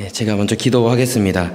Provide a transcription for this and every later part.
네, 제가 먼저 기도하겠습니다.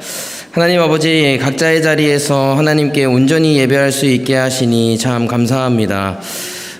하나님 아버지, 각자의 자리에서 하나님께 온전히 예배할 수 있게 하시니 참 감사합니다.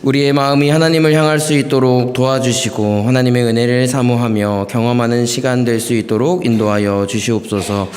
우리의 마음이 하나님을 향할 수 있도록 도와주시고 하나님의 은혜를 사모하며 경험하는 시간 될 수 있도록 인도하여 주시옵소서.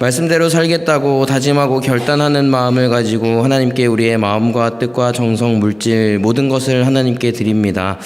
말씀대로 살겠다고 다짐하고 결단하는 마음을 가지고 하나님께 우리의 마음과 뜻과 정성, 물질 모든 것을 하나님께 드립니다.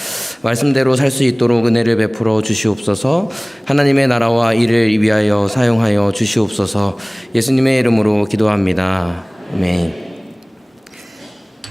말씀대로 살 수 있도록 은혜를 베풀어 주시옵소서. 하나님의 나라와 일을 위하여 사용하여 주시옵소서. 예수님의 이름으로 기도합니다. 아멘.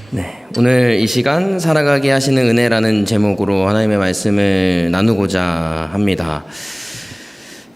네, 오늘 이 시간 살아가게 하시는 은혜라는 제목으로 하나님의 말씀을 나누고자 합니다.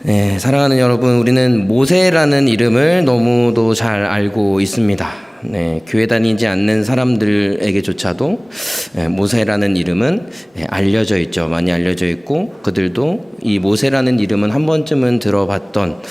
네, 사랑하는 여러분, 우리는 모세라는 이름을 너무도 잘 알고 있습니다. 네, 교회 다니지 않는 사람들에게조차도 네, 모세라는 이름은 네, 알려져 있죠. 많이 알려져 있고 그들도 이 모세라는 이름은 한 번쯤은 들어봤던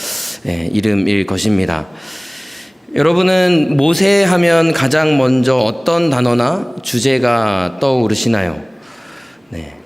네, 이름일 것입니다. 여러분은 모세 하면 가장 먼저 어떤 단어나 주제가 떠오르시나요? 네.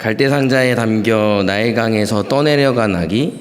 네. 갈대 상자에 담겨 나일강에서 떠내려간 아기,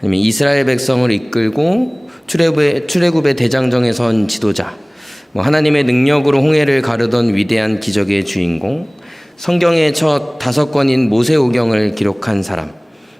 아니면 이스라엘 백성을 이끌고 출애굽의 출애굽의 대장정에 선 지도자, 뭐 하나님의 능력으로 홍해를 가르던 위대한 기적의 주인공, 성경의 첫 다섯 권인 모세오경을 기록한 사람,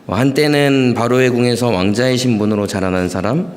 뭐 한때는 바로의 궁에서 왕자의 신분으로 자라난 사람,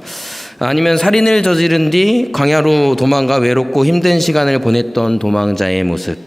아니면 살인을 저지른 뒤 광야로 도망가 외롭고 힘든 시간을 보냈던 도망자의 모습.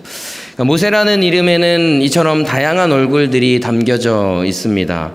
그러니까 모세라는 이름에는 이처럼 다양한 얼굴들이 담겨져 있습니다.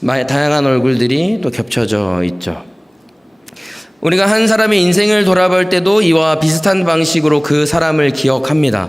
마- 다양한 얼굴들이 또 겹쳐져 있죠. 우리가 한 사람의 인생을 돌아볼 때도 이와 비슷한 방식으로 그 사람을 기억합니다.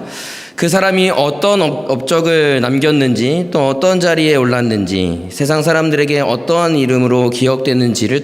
그 사람이 어떤 업- 업적을 남겼는지 또 어떤 자리에 올랐는지 세상 사람들에게 어떠한 이름으로 기억되는지를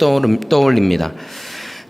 떠올립니다.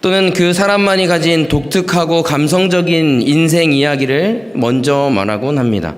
또는 그 사람만이 가진 독특하고 감성적인 인생 이야기를 먼저 말하곤 합니다.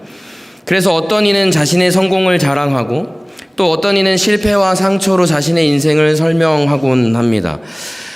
그래서 어떤 이는 자신의 성공을 자랑하고 또 어떤 이는 실패와 상처로 자신의 인생을 설명하곤 합니다.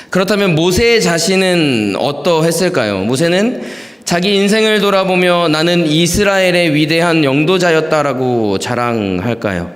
그렇다면 모세 자신은 어떠했을까요? 모세는 자기 인생을 돌아보며 나는 이스라엘의 위대한 영도자였다라고 자랑할까요?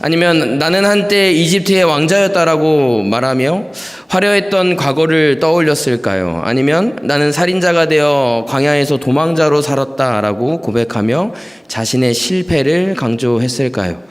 아니면 나는 한때 이집트의 왕자였다라고 말하며 화려했던 과거를 떠올렸을까요? 아니면 나는 살인자가 되어 광야에서 도망자로 살았다라고 고백하며 자신의 실패를 강조했을까요?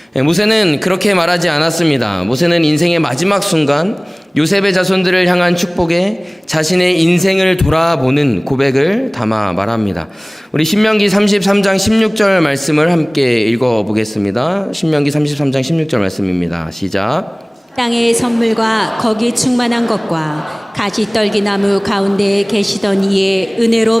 예, 모세는 그렇게 말하지 않았습니다. 모세는 인생의 마지막 순간 요셉의 자손들을 향한 축복에 자신의 인생을 돌아보는 고백을 담아 말합니다. 우리 신명기 33장 16절 말씀을 함께 읽어 보겠습니다. 신명기 33장 16절 말씀입니다. 시작. 땅의 선물과 거기 충만한 것과 가시떨기 나무 가운데 계시던 이의 은혜로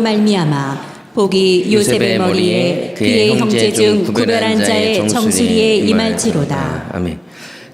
말미암아 복이 요셉의 머리에 그의 형제 중 구별한 자의 정수리에 임할지로다. 아멘.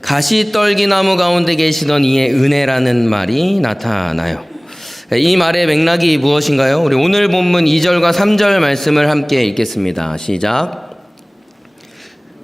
가시 떨기 나무 가운데 계시던 이의 은혜라는 말이 나타나요. 이 말의 맥락이 무엇인가요? 우리 오늘 본문 2절과 3절 말씀을 함께 읽겠습니다. 시작.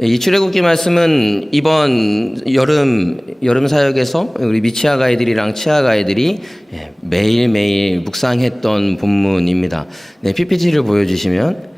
이 출애굽기 말씀은 이번 여름 여름 사역에서 우리 미치아 가 이들이랑 치아 가 이들이 예, 매일매일 묵상했던 본문입니다. 네, PPT를 보여 주시면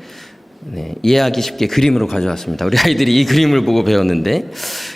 네, 이해하기 쉽게 그림으로 가져왔습니다. 우리 아이들이 이 그림을 보고 배웠는데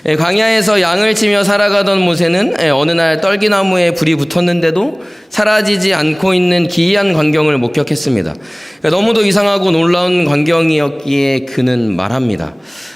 예, 광야에서 양을 치며 살아가던 모세는 예, 어느 날 떨기나무에 불이 붙었는데도 사라지지 않고 있는 기이한 광경을 목격했습니다. 그러니까 너무도 이상하고 놀라운 광경이었기에 그는 말합니다.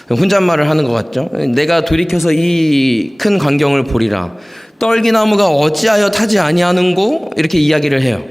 혼잣말을 하는 것 같죠? 내가 돌이켜서 이 큰 광경을 보리라. 떨기나무가 어찌하여 타지 아니하는고 이렇게 이야기를 해요.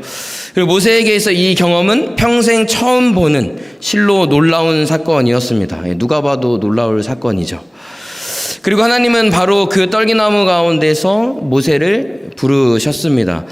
그리고 모세에게 있어 이 경험은 평생 처음 보는 실로 놀라운 사건이었습니다. 예, 누가 봐도 놀라울 사건이죠. 그리고 하나님은 바로 그 떨기나무 가운데서 모세를 부르셨습니다.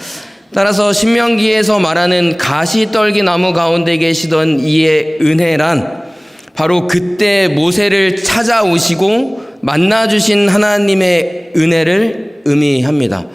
따라서 신명기에서 말하는 가시 떨기나무 가운데 계시던 이의 은혜란 바로 그때 모세를 찾아오시고 만나주신 하나님의 은혜를 의미합니다.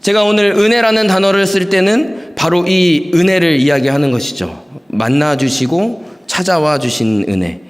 제가 오늘 은혜라는 단어를 쓸 때는 바로 이 은혜를 이야기하는 것이죠. 만나 주시고 찾아와 주신 은혜.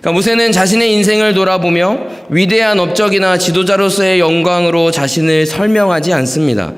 그러니까 모세는 자신의 인생을 돌아보며 위대한 업적이나 지도자로서의 영광으로 자신을 설명하지 않습니다.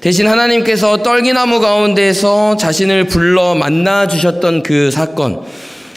대신 하나님께서 떨기나무 가운데서 자신을 불러 만나 주셨던 그 사건,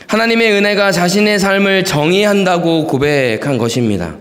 하나님의 은혜가 자신의 삶을 정의한다고 고백한 것입니다.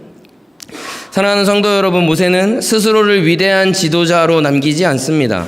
사랑하는 성도 여러분, 모세는 스스로를 위대한 지도자로 남기지 않습니다.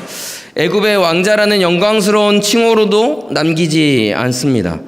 애굽의 왕자라는 영광스러운 칭호로도 남기지 않습니다.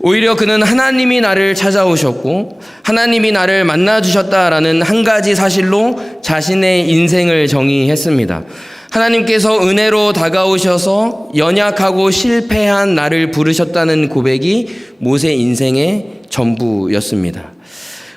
오히려 그는 하나님이 나를 찾아오셨고 하나님이 나를 만나 주셨다라는 한 가지 사실로 자신의 인생을 정의했습니다. 하나님께서 은혜로 다가오셔서 연약하고 실패한 나를 부르셨다는 고백이 모세 인생의 전부였습니다.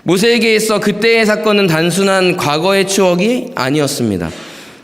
모세에게 있어 그때의 사건은 단순한 과거의 추억이 아니었습니다.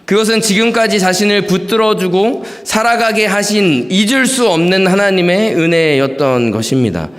그것은 지금까지 자신을 붙들어주고 살아가게 하신 잊을 수 없는 하나님의 은혜였던 것입니다.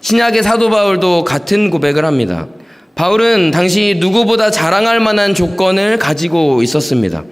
신약의 사도 바울도 같은 고백을 합니다. 바울은 당시 누구보다 자랑할 만한 조건을 가지고 있었습니다.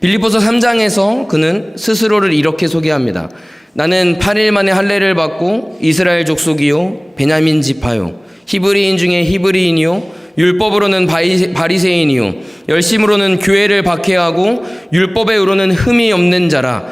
빌리포서 3장에서 그는 스스로를 이렇게 소개합니다. 나는 8일 만에 할례를 받고 이스라엘 족속이요 베냐민 지파요 히브리인 중에 히브리인이요 율법으로는 바리새인이요 열심으로는 교회를 박해하고 율법에 의로는 흠이 없는 자라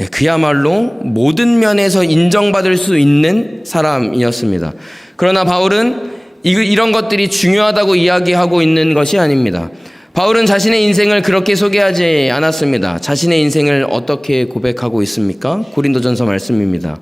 예, 그야말로 모든 면에서 인정받을 수 있는 사람이었습니다. 그러나 바울은 이- 이런 것들이 중요하다고 이야기하고 있는 것이 아닙니다. 바울은 자신의 인생을 그렇게 소개하지 않았습니다. 자신의 인생을 어떻게 고백하고 있습니까? 고린도전서 말씀입니다.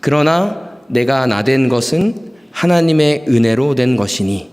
그러나 내가 나 된 것은 하나님의 은혜로 된 것이니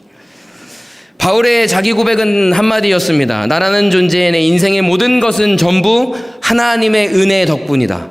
바울의 자기 고백은 한마디였습니다. 나라는 존재의 내 인생의 모든 것은 전부 하나님의 은혜 덕분이다.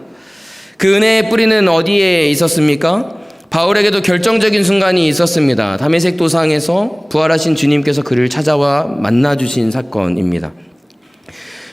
그 은혜의 뿌리는 어디에 있었습니까? 바울에게도 결정적인 순간이 있었습니다. 담에색 도상에서 부활하신 주님께서 그를 찾아와 만나 주신 사건입니다.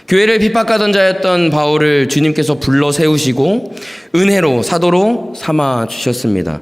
교회를 핍박하던 자였던 바울을 주님께서 불러 세우시고 은혜로 사도로 삼아 주셨습니다.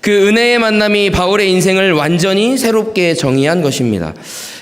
그 은혜의 만남이 바울의 인생을 완전히 새롭게 정의한 것입니다.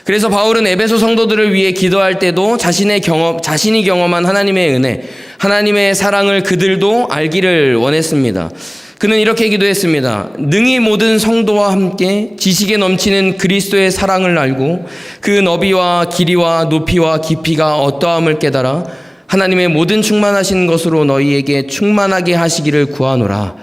그래서 바울은 에베소 성도들을 위해 기도할 때도 자신의 경험, 자신이 경험한 하나님의 은혜, 하나님의 사랑을 그들도 알기를 원했습니다. 그는 이렇게 기도했습니다. 능히 모든 성도와 함께 지식에 넘치는 그리스도의 사랑을 알고 그 너비와 길이와 높이와 깊이가 어떠함을 깨달아 하나님의 모든 충만하신 것으로 너희에게 충만하게 하시기를 구하노라.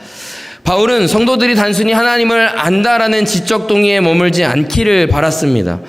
바울은 성도들이 단순히 하나님을 안다라는 지적 동의에 머물지 않기를 바랐습니다.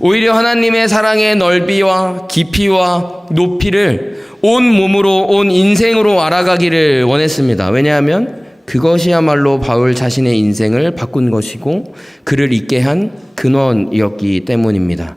오히려 하나님의 사랑의 넓이와 깊이와 높이를 온 몸으로 온 인생으로 알아가기를 원했습니다. 왜냐하면 그것이야말로 바울 자신의 인생을 바꾼 것이고 그를 있게 한 근원이었기 때문입니다.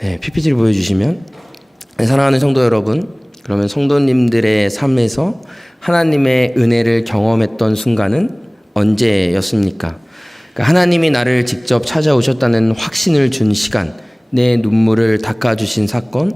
네, PPT를 보여주시면 네, 사랑하는 성도 여러분, 그러면 성도님들의 삶에서 하나님의 은혜를 경험했던 순간은 언제였습니까? 그러니까 하나님이 나를 직접 찾아오셨다는 확신을 준 시간, 내 눈물을 닦아주신 사건,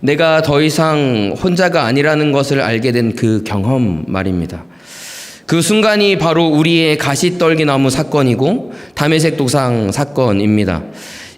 내가 더 이상 혼자가 아니라는 것을 알게 된 그 경험 말입니다. 그 순간이 바로 우리의 가시떨기나무 사건이고 담에색 도상 사건입니다.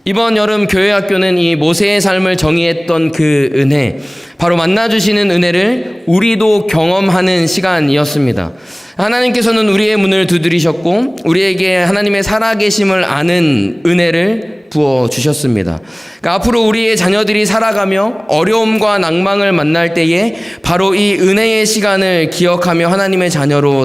이번 여름 교회 학교는 이 모세의 삶을 정의했던 그 은혜, 바로 만나주시는 은혜를 우리도 경험하는 시간이었습니다. 하나님께서는 우리의 문을 두드리셨고, 우리에게 하나님의 살아계심을 아는 은혜를 부어 주셨습니다. 그러니까 앞으로 우리의 자녀들이 살아가며 어려움과 낭망을 만날 때에 바로 이 은혜의 시간을 기억하며 하나님의 자녀로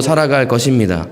살아갈 것입니다.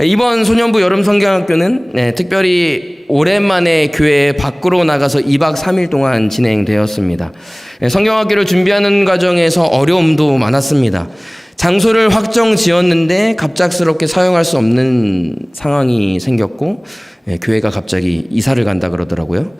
이번 소년부 여름 성경학교는 네, 특별히 오랜만에 교회 밖으로 나가서 2박 3일 동안 진행되었습니다. 네, 성경학교를 준비하는 과정에서 어려움도 많았습니다. 장소를 확정 지었는데 갑작스럽게 사용할 수 없는 상황이 생겼고 예, 교회가 갑자기 이사를 간다 그러더라고요.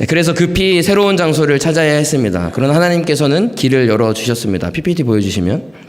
예, 그래서 급히 새로운 장소를 찾아야 했습니다. 그러나 하나님께서는 길을 열어 주셨습니다. PPT 보여주시면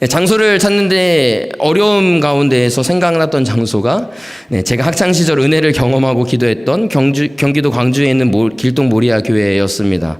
네, 장소를 찾는데 어려움 가운데에서 생각났던 장소가 네, 제가 학창 시절 은혜를 경험하고 기도했던 경주, 경기도 광주에 있는 모, 길동 모리아 교회였습니다.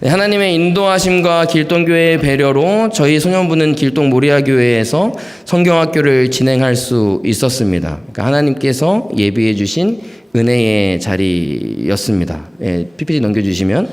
네, 하나님의 인도하심과 길동 교회의 배려로 저희 소년부는 길동 모리아 교회에서 성경학교를 진행할 수 있었습니다. 그러니까 하나님께서 예비해 주신 은혜의 자리였습니다. 예, PPT 넘겨주시면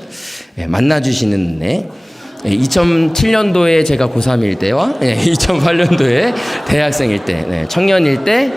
예, 만나 주시는 은혜. 2007년도에 제가 고3일 때와 2008년도에 대학생일 때, 네, 청년일 때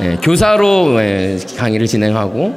예, 교사로 예, 강의를 진행하고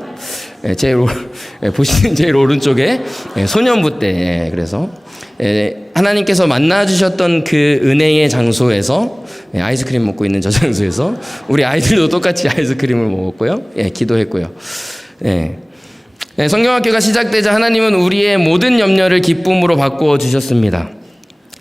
예, 제일 오- 예, 보시는 제일 오른쪽에 예, 소년부 때 예, 그래서 예, 하나님께서 만나 주셨던 그 은혜의 장소에서 예, 아이스크림 먹고 있는 저 장소에서 우리 아이들도 똑같이 아이스크림을 먹었고요. 예, 기도했고요. 예. 네, 성경학교가 시작되자 하나님은 우리의 모든 염려를 기쁨으로 바꾸어 주셨습니다.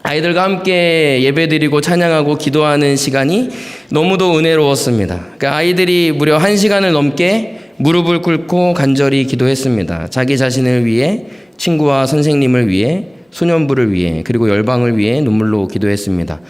아이들과 함께 예배드리고 찬양하고 기도하는 시간이 너무도 은혜로웠습니다. 그러니까 아이들이 무려 한 시간을 넘게 무릎을 꿇고 간절히 기도했습니다. 자기 자신을 위해, 친구와 선생님을 위해, 소년부를 위해, 그리고 열방을 위해 눈물로 기도했습니다.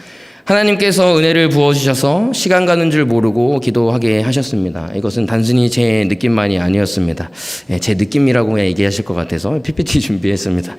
하나님께서 은혜를 부어주셔서 시간 가는 줄 모르고 기도하게 하셨습니다. 이것은 단순히 제 느낌만이 아니었습니다. 예, 제 느낌이라고 얘기하실 것 같아서 PPT 준비했습니다.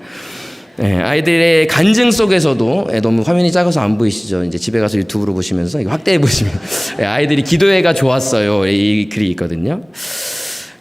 예, 아이들의 간증 속에서도 예, 너무 화면이 작아서 안 보이시죠? 이제 집에 가서 유튜브로 보시면서 확대해 보시면 예, 아이들이 기도회가 좋았어요. 이 글이 있거든요.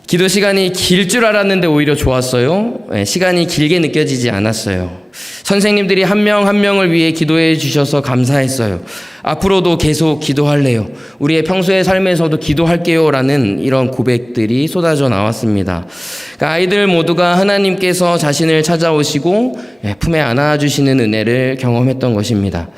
기도 시간이 길 줄 알았는데 오히려 좋았어요. 예, 시간이 길게 느껴지지 않았어요. 선생님들이 한명한 명을 위해 기도해 주셔서 감사했어요. 앞으로도 계속 기도할래요. 우리의 평소의 삶에서도 기도할게요. 라는 이런 고백들이 쏟아져 나왔습니다. 그러니까 아이들 모두가 하나님께서 자신을 찾아오시고 예, 품에 안아주시는 은혜를 경험했던 것입니다.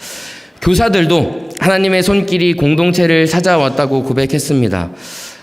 교사들도 하나님의 손길이 공동체를 찾아왔다고 고백했습니다.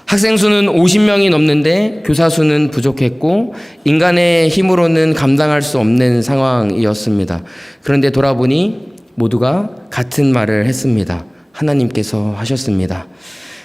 학생 수는 50명이 넘는데 교사 수는 부족했고 인간의 힘으로는 감당할 수 없는 상황이었습니다. 그런데 돌아보니 모두가 같은 말을 했습니다. 하나님께서 하셨습니다.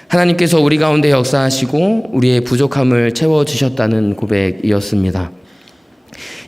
하나님께서 우리 가운데 역사하시고 우리의 부족함을 채워주셨다는 고백이었습니다.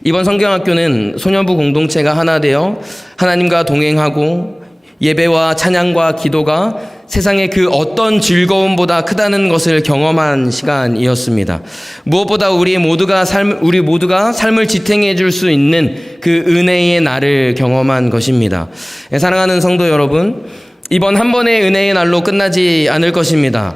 이번 성경학교는 소년부 공동체가 하나 되어 하나님과 동행하고 예배와 찬양과 기도가 세상의 그 어떤 즐거움보다 크다는 것을 경험한 시간이었습니다. 무엇보다 우리 모두가 삶, 우리 모두가 삶을 지탱해 줄 수 있는 그 은혜의 날을 경험한 것입니다. 예, 사랑하는 성도 여러분, 이번 한 번의 은혜의 날로 끝나지 않을 것입니다.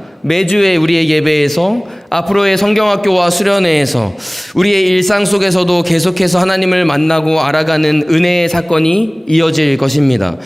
매주의 우리의 예배에서 앞으로의 성경학교와 수련회에서 우리의 일상 속에서도 계속해서 하나님을 만나고 알아가는 은혜의 사건이 이어질 것입니다.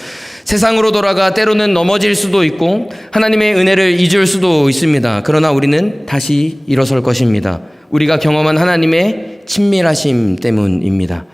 세상으로 돌아가 때로는 넘어질 수도 있고 하나님의 은혜를 잊을 수도 있습니다. 그러나 우리는 다시 일어설 것입니다. 우리가 경험한 하나님의 친밀하심 때문입니다.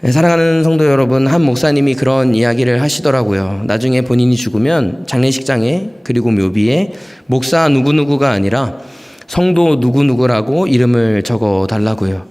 네, 사랑하는 성도 여러분, 한 목사님이 그런 이야기를 하시더라고요. 나중에 본인이 죽으면 장례식장에 그리고 묘비에 목사 누구누구가 아니라 성도 누구누구라고 이름을 적어 달라고요.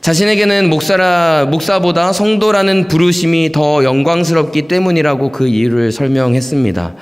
자신에게는 목사라, 목사보다 성도라는 부르심이 더 영광스럽기 때문이라고 그 이유를 설명했습니다.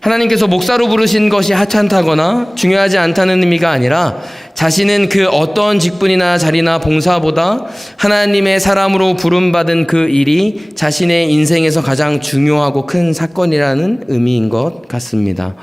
하나님께서 목사로 부르신 것이 하찮다거나 중요하지 않다는 의미가 아니라 자신은 그 어떤 직분이나 자리나 봉사보다 하나님의 사람으로 부름받은 그 일이 자신의 인생에서 가장 중요하고 큰 사건이라는 의미인 것 같습니다.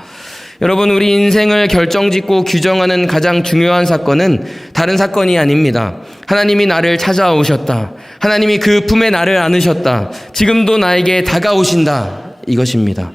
여러분, 우리 인생을 결정짓고 규정하는 가장 중요한 사건은 다른 사건이 아닙니다. 하나님이 나를 찾아오셨다. 하나님이 그 품에 나를 안으셨다. 지금도 나에게 다가오신다. 이것입니다.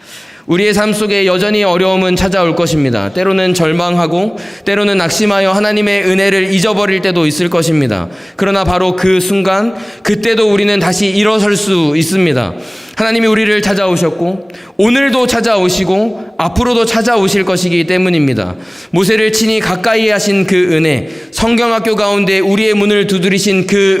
우리의 삶 속에 여전히 어려움은 찾아올 것입니다. 때로는 절망하고 때로는 낙심하여 하나님의 은혜를 잊어버릴 때도 있을 것입니다. 그러나 바로 그 순간 그때도 우리는 다시 일어설 수 있습니다. 하나님이 우리를 찾아오셨고 오늘도 찾아오시고 앞으로도 찾아오실 것이기 때문입니다. 모세를 친히 가까이 하신 그 은혜, 성경학교 가운데 우리의 문을 두드리신 그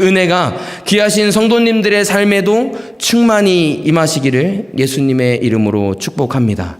은혜가 귀하신 성도님들의 삶에도 충만히 임하시기를 예수님의 이름으로 축복합니다.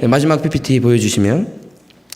네, 마지막 PPT 보여주시면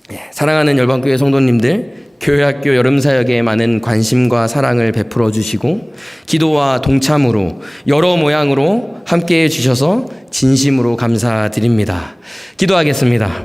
네, 사랑하는 열방교회 성도님들 교회학교 여름사역에 많은 관심과 사랑을 베풀어 주시고 기도와 동참으로 여러 모양으로 함께해 주셔서 진심으로 감사드립니다. 기도하겠습니다.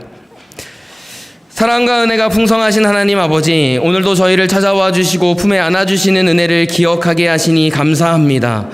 사랑과 은혜가 풍성하신 하나님 아버지, 오늘도 저희를 찾아와 주시고 품에 안아 주시는 은혜를 기억하게 하시니 감사합니다.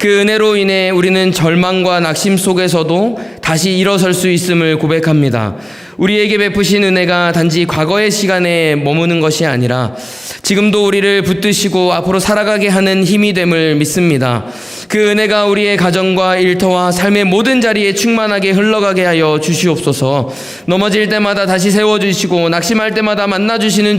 그 은혜로 인해 우리는 절망과 낙심 속에서도 다시 일어설 수 있음을 고백합니다. 우리에게 베푸신 은혜가 단지 과거의 시간에 머무는 것이 아니라 지금도 우리를 붙드시고 앞으로 살아가게 하는 힘이 됨을 믿습니다. 그 은혜가 우리의 가정과 일터와 삶의 모든 자리에 충만하게 흘러가게 하여 주시옵소서. 넘어질 때마다 다시 세워주시고 낙심할 때마다 만나주시는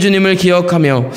주님을 기억하며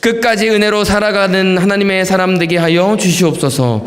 끝까지 은혜로 살아가는 하나님의 사람 되게 하여 주시옵소서.